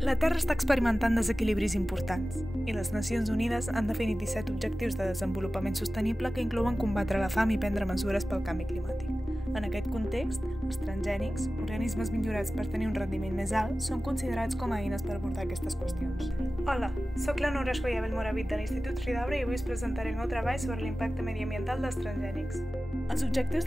La Terra està experimentant desequilibris importants i les Nacions Unides han definit 17 objectius de desenvolupament sostenible que inclouen combatre la fam i prendre mesures pel canvi climàtic. En aquest context, els transgènics, organismes millorats per tenir un rendiment més alt, són considerats com a eines per abordar aquestes qüestions. Hola, sóc la Nora Escoiabel Moravit de l'Institut Ridaura i avui us presentaré el meu treball sobre l'impacte mediambiental dels transgènics. Els objectius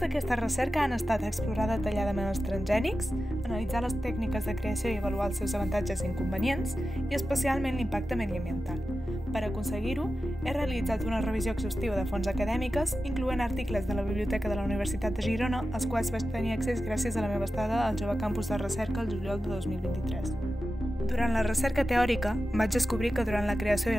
d'aquesta recerca han estat explorar detalladament els transgènics, analitzar les tècniques de creació i avaluar els seus avantatges i inconvenients, i especialment l'impacte mediambiental. Per aconseguir-ho, he realitzat una revisió exhaustiva de fonts acadèmiques, incloent articles de la Biblioteca de la Universitat de Girona, als quals vaig tenir accés gràcies a la meva estada al Jove Campus de Recerca el juliol de 2023. Durant la recerca teòrica, vaig descobrir que durant la creació i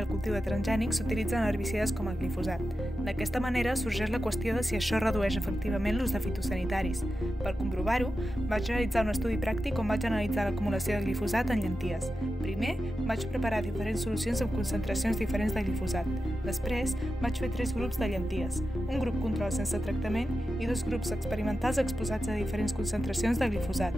el cultiu de transgènics s'utilitzen herbicides com el glifosat. D'aquesta manera sorgeix la qüestió de si això redueix efectivament l'ús de fitosanitaris. Per comprovar-ho, vaig realitzar un estudi pràctic on vaig analitzar l'acumulació de glifosat en llenties. Primer, vaig preparar diferents solucions amb concentracions diferents de glifosat. Després, vaig fer tres grups de llenties, un grup control sense tractament i dos grups experimentals exposats a diferents concentracions de glifosat.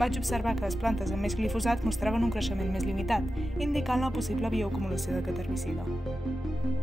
Vaig observar que les plantes amb més glifosat mostraven un creixement creixement més limitat, indicant la possible bioacumulació d'aquest herbicida.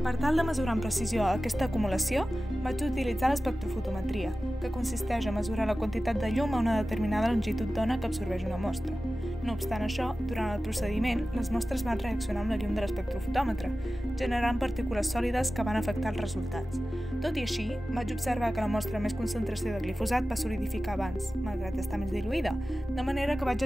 Per tal de mesurar amb precisió aquesta acumulació, vaig utilitzar l'espectrofotometria, que consisteix a mesurar la quantitat de llum a una determinada longitud d'ona que absorbeix una mostra. No obstant això, durant el procediment, les mostres van reaccionar amb la llum de l'espectrofotòmetre, generant partícules sòlides que van afectar els resultats. Tot i així, vaig observar que la mostra més concentració de glifosat va solidificar abans, malgrat estar més diluïda, de manera que vaig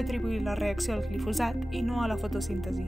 atribuir la reacció al glifosat i no a la fotosíntesi.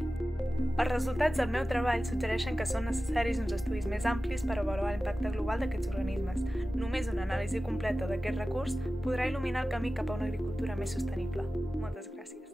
Els resultats del meu treball suggereixen que són necessaris uns estudis més amplis per avaluar l'impacte global d'aquests organismes. Només una anàlisi completa d'aquest recurs podrà il·luminar el camí cap a una agricultura més sostenible. Moltes gràcies.